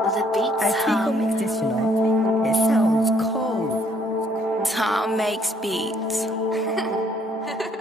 The beats I think I'll mix this, you know. It sounds cold. Tom makes beats.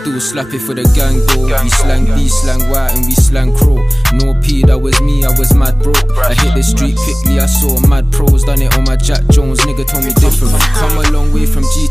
Still slap it for the gang though. We slang B, slang white, and we slang crow. No P, that was me, I was mad bro. I hit the street quickly, I saw mad pros. Done it on my Jack Jones, nigga told me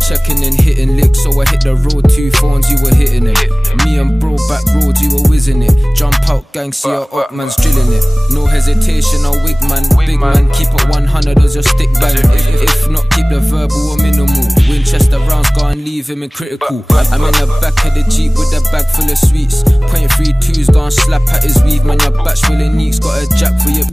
checking and hitting licks. So I hit the road, two phones, you were hitting it. Me and bro back roads, you were whizzing it. Jump out, gang, see a up man's drilling it. No hesitation, no wig man, big man. Keep it 100 as your stick bang. If, if not, keep the verbal or minimal. Winchester rounds, go and leave him in critical. I'm in the back of the Jeep with a bag full of sweets. Point three twos, gone slap at his weave. Man, your batch full of neeks. Got a jack for your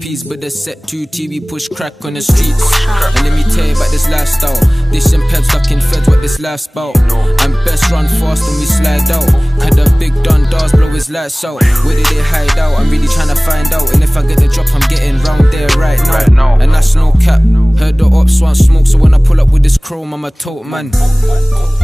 piece, but the set 2 TV push crack on the streets. And let me tell you about this lifestyle. This and Pep stuck in feds, what this life's about. I'm best run fast and we slide out. Cause the big Don doors blow his lights out. Where did they hide out? I'm really trying to find out. And if I get the drop, I'm getting round there right now. And that's no cap. Heard the ops want smoke, so when I pull up with this chrome, I'm a tote man.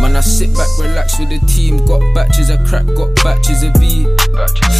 Man, I sit back, relax with the team. Got batches of crack, got batches of B.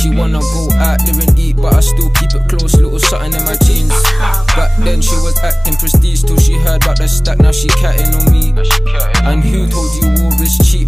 She wanna go out there and eat, but I still keep it close, little something in my jeans.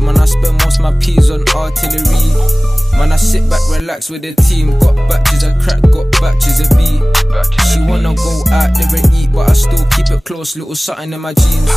Man, I spend most my peas on artillery. Man, I sit back, relax with the team. Got batches of crack, got batches of B. She wanna go out there and eat, but I still keep it close, little something in my jeans.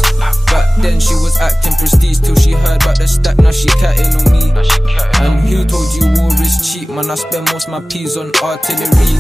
Back then she was acting prestige till she heard about the stack, now she catting on me. And who told you war is cheap? Man, I spend most my peas on artillery.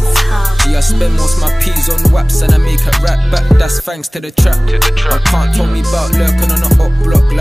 Yeah, I spend most my peas on waps and I make it right back. That's thanks to the trap. I can't tell me about lurking on hot block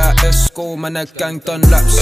like Esco. Man, that gang done laps.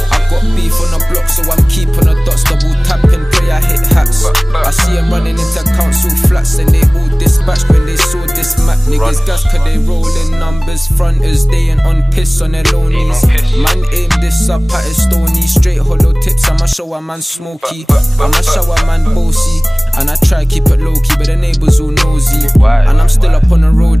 I got beef on the block, so I'm keeping the dots double tapping. Play, I hit hats. I see them running into council flats and they all dispatched when they saw this map. Niggas gas cause they rolling numbers. Fronters, they ain't on piss on their lonies. Man, aim this up at his stony. Straight hollow tips, I'ma show a man smoky. I'ma show a man bossy. And I try keep it low key, but the neighbors all nosy. And I'm still up on the road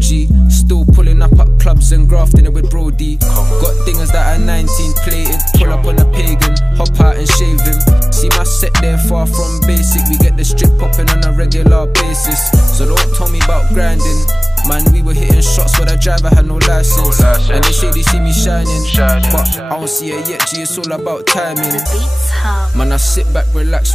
G. Still pulling up clubs and grafting it with Brody. Got things that are 19 plated. Pull up on a pagan, hop out and shave him. See my set there far from basic. We get the strip popping on a regular basis. So don't tell me about grinding. Man, we were hitting shots where the driver had no license. And they say they see me shining. But I don't see it yet, G. It's all about timing. The beats hum. Man, I sit back, relax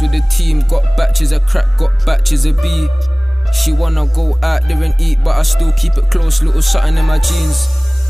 with the team. Got batches of crack, got batches of B. She wanna go out there and eat, but I still keep it close, little something in my jeans.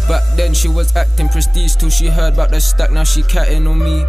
Back then she was acting prestige till she heard about the stack, now she catting on me.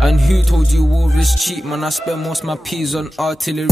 And who told you war is cheap? Man, I spend most my peas on artillery.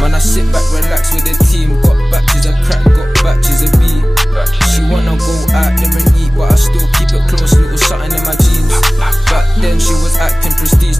Man, I sit back, relax with the team. Got batches of crack, got batches of B. She wanna go out there and eat, but I still keep it close, little something in my jeans. Back then she was acting prestige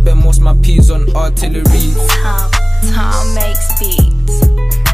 spend most my peas on artillery. Tom, Tom makes beats.